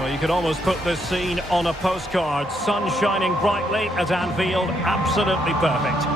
Well, you could almost put this scene on a postcard. Sun shining brightly at Anfield, absolutely perfect.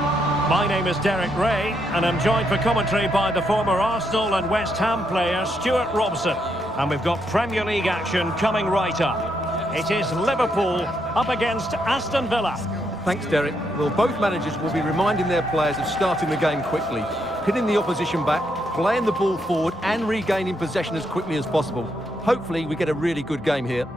My name is Derek Ray, and I'm joined for commentary by the former Arsenal and West Ham player Stuart Robson. And we've got Premier League action coming right up. It is Liverpool up against Aston Villa. Thanks, Derek. Well, both managers will be reminding their players of starting the game quickly, pinning the opposition back, playing the ball forward and regaining possession as quickly as possible. Hopefully, we get a really good game here.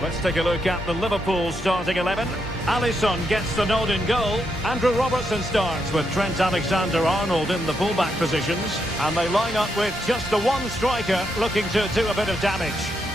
Let's take a look at the Liverpool starting 11. Alisson gets the nod in goal. Andrew Robertson starts with Trent Alexander-Arnold in the fullback positions. And they line up with just the one striker looking to do a bit of damage.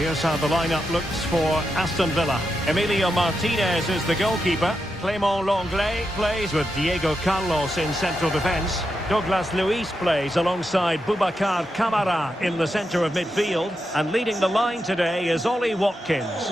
Here's how the lineup looks for Aston Villa. Emilio Martinez is the goalkeeper. Clément Lenglet plays with Diego Carlos in central defence. Douglas Luiz plays alongside Boubacar Kamara in the centre of midfield. And leading the line today is Ollie Watkins.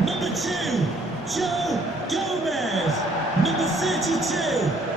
Number two, Joe Gomez. Number 32,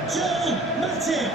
Joe Matip.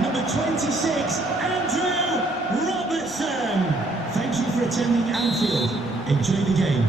Number 26, Andrew Robertson. Thank you for attending Anfield. Enjoy the game.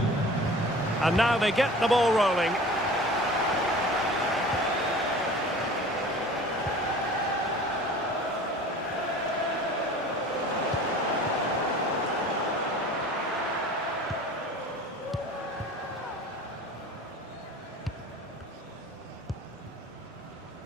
And now they get the ball rolling.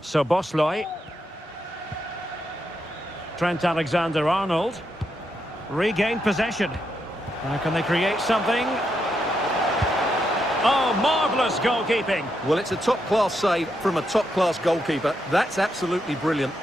Szoboszlai. Trent Alexander-Arnold. Regained possession. Now can they create something? Oh, marvellous goalkeeping. Well, it's a top-class save from a top-class goalkeeper. That's absolutely brilliant.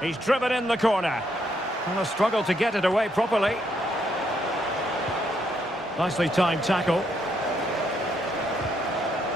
He's driven in the corner. And a struggle to get it away properly. Nicely timed tackle.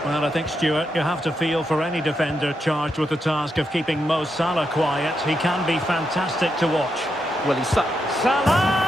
Well, I think, Stuart, you have to feel for any defender charged with the task of keeping Mo Salah quiet. He can be fantastic to watch. Well, he's... Sa Salah!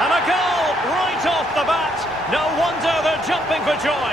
And a goal right off the bat. No wonder they're jumping for joy.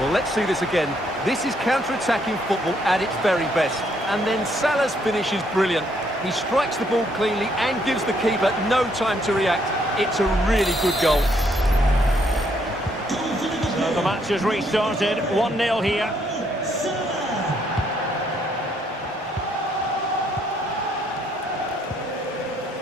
Well, let's see this again. This is counter-attacking football at its very best. And then Salah's finish is brilliant. He strikes the ball cleanly and gives the keeper no time to react. It's a really good goal. So the match has restarted. 1-0 here.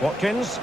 Watkins.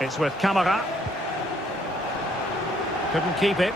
It's with Kamara. Couldn't keep it.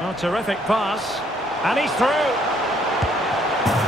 Oh, terrific pass. And he's through.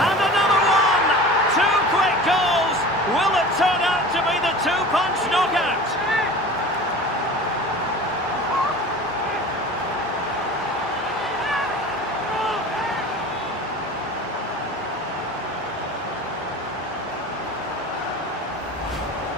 And another one! Two quick goals! Will it turn out to be the two-punch knockout?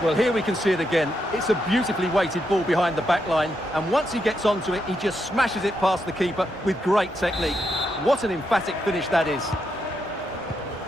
Well, here we can see it again. It's a beautifully weighted ball behind the back line, and once he gets onto it, he just smashes it past the keeper with great technique. What an emphatic finish that is.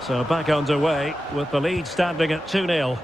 So back underway with the lead standing at 2-0.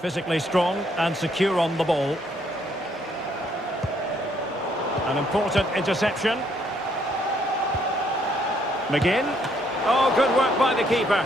Physically strong and secure on the ball. An important interception. McGinn. Oh, good work by the keeper.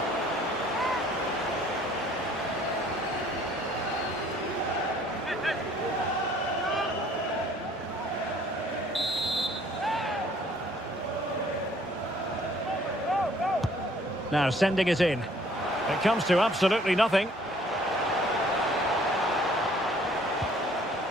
Now sending it in. It comes to absolutely nothing.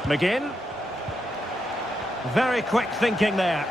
McGinn. Very quick thinking there.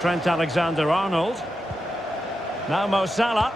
Trent Alexander-Arnold. Now Mo Salah.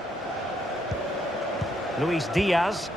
Luis Diaz.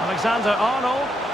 Alexander-Arnold.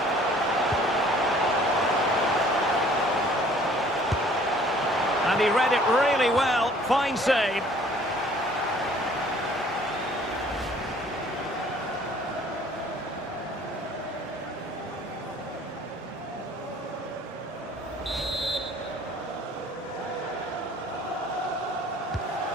And he read it really well. Fine save.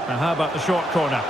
Now how about the short corner?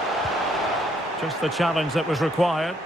Just the challenge that was required.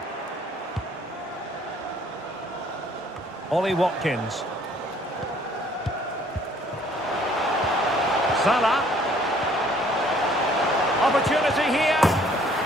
Ollie Watkins. Salah. Opportunity here.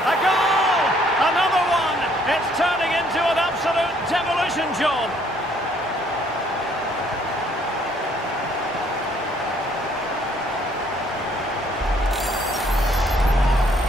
A goal! Another one! It's turning into an absolute demolition job.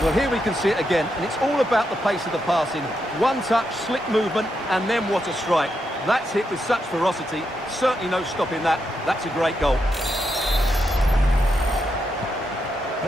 Well, here we can see it again, and it's all about the pace of the passing. One touch, slick movement, and then what a strike. That's hit with such ferocity. Certainly no stopping that. That's a great goal.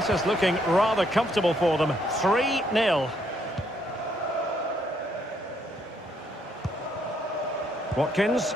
This is looking rather comfortable for them. 3-0. Watkins.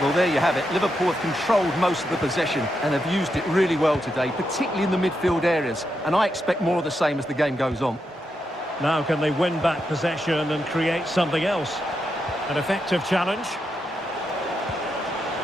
Well, there you have it. Liverpool have controlled most of the possession and have used it really well today, particularly in the midfield areas. And I expect more of the same as the game goes on. Now can they win back possession and create something else? An effective challenge.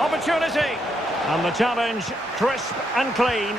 Opportunity! And the challenge, crisp and clean.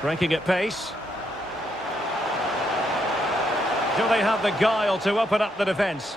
Breaking at pace. Do they have the guile to open up the defence?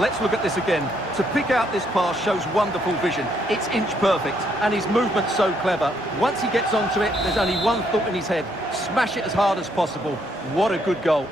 Let's look at this again. To pick out this pass shows wonderful vision. It's inch perfect, and his movement's so clever. Once he gets onto it, there's only one thought in his head. Smash it as hard as possible. What a good goal.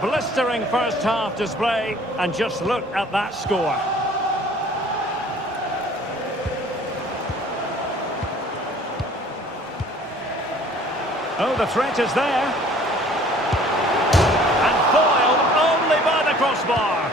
Blistering first half display, and just look at that score. Oh, the threat is there. Crossbar.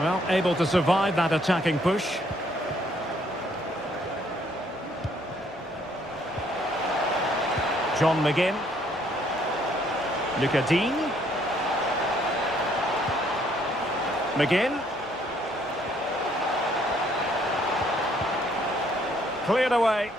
Well, able to survive that attacking push. John McGinn. Lucas Digne. McGinn. Cleared away.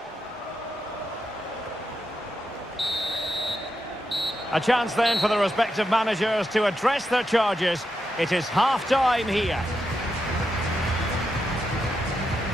A chance then for the respective managers to address their charges. It is half-time here.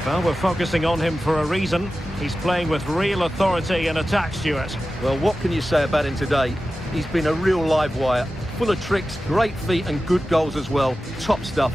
Well, we're focusing on him for a reason. He's playing with real authority in attack, Stuart. Well, what can you say about him today? He's been a real live wire. Full of tricks, great feet and good goals as well. Top stuff.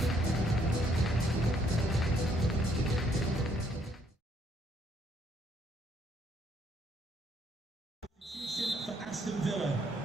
for Aston Villa.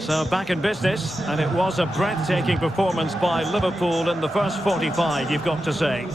So back in business, and it was a breathtaking performance by Liverpool in the first 45, you've got to say.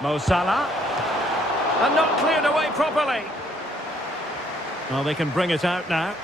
Mo Salah. And not cleared away properly. Well, they can bring it out now.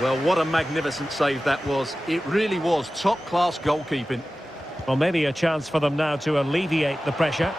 Well, what a magnificent save that was. It really was top-class goalkeeping. Well, maybe a chance for them now to alleviate the pressure.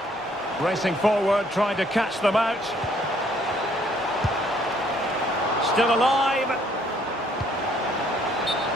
Racing forward, trying to catch them out. Still alive.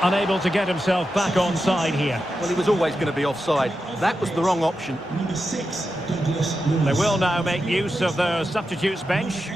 Unable to get himself back on side here. Well, he was always going to be offside. That was the wrong option. Number six, Douglas Luiz. They will now make use of the substitutes bench.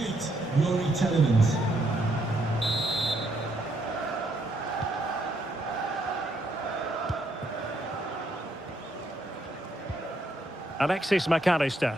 Alexis McAllister.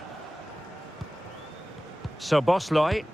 Szoboszlai.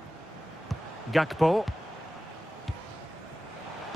Gakpo.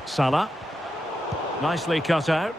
Salah. Nicely cut out.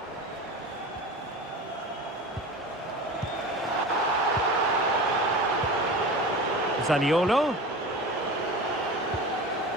Zaniolo.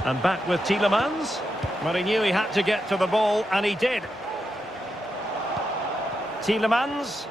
And back with Tielemans. But he knew he had to get to the ball, and he did. Tielemans.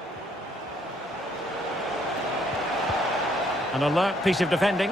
An alert piece of defending.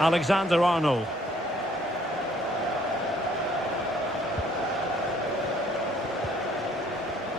Alexander Arnold.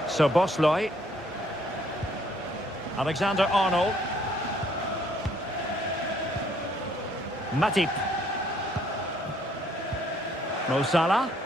Szoboszlai. Alexander Arnold. Matip. Mo Salah.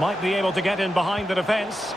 Might be able to get in behind the defence.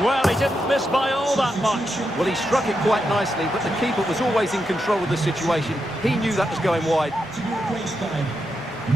Well, he didn't miss by all that much. Well, he struck it quite nicely, but the keeper was always in control of the situation. He knew that was going wide. To be replaced by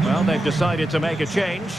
Well, they've decided to make a change.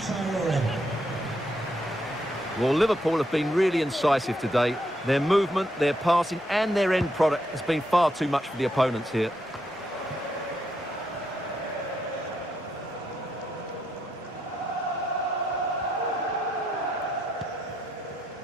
Well, Liverpool have been really incisive today. Their movement, their passing and their end product has been far too much for the opponents here.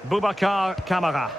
Boubacar Kamara.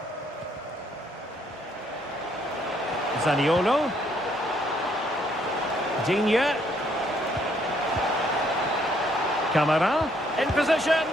Zaniolo. Digne. Kamara. In position.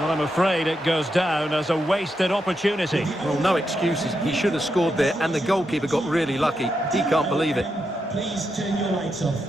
Well, I'm afraid it goes down as a wasted opportunity. Well, no excuses. He should have scored there and the goalkeeper got really lucky. He can't believe it. Please turn your lights off.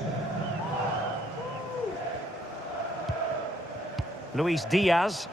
Luis Diaz.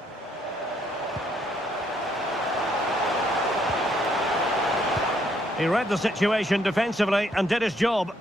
He read the situation defensively and did his job.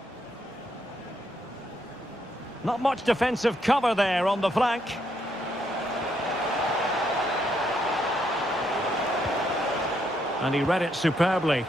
Not much defensive cover there on the flank. And he read it superbly.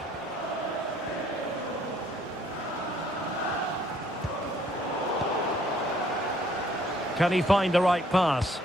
Can he find the right pass?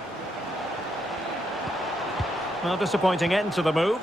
Well, disappointing end to the move.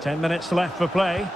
Ten minutes left for play.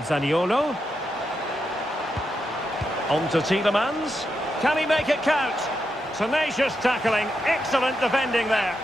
Zaniolo. On to Tielemans. Can he make it count? Tenacious tackling. Excellent defending there.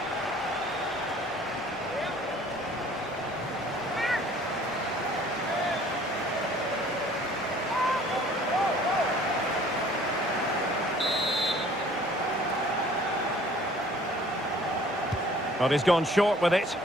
But he's gone short with it.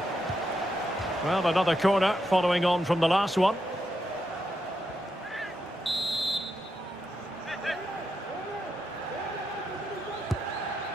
Well, another corner following on from the last one.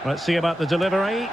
Let's see about the delivery.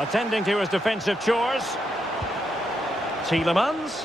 Attending to his defensive chores. Tielemans.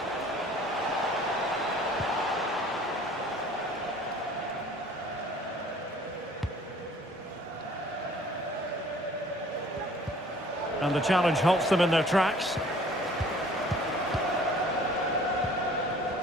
And the challenge halts them in their tracks.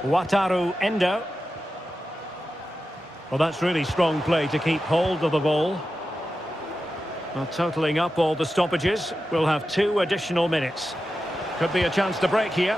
Wataru Endo. Well, that's really strong play to keep hold of the ball. Uh, well, totalling up all the stoppages, we'll have two additional minutes. Could be a chance to break here.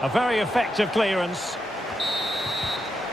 A very effective clearance.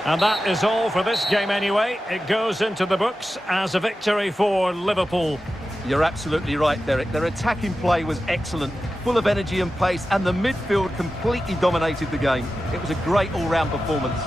And that is all for this game anyway. It goes into the books as a victory for Liverpool. You're absolutely right, Derek. Their attacking play was excellent, full of energy and pace, and the midfield completely dominated the game. It was a great all-round performance.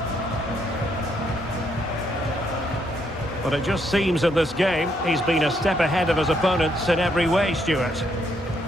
But it just seems in this game, he's been a step ahead of his opponents in every way, Stuart.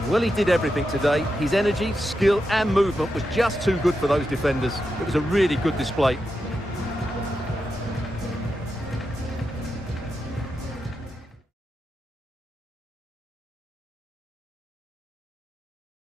Well, he did everything today. His energy, skill and movement was just too good for those defenders. It was a really good display.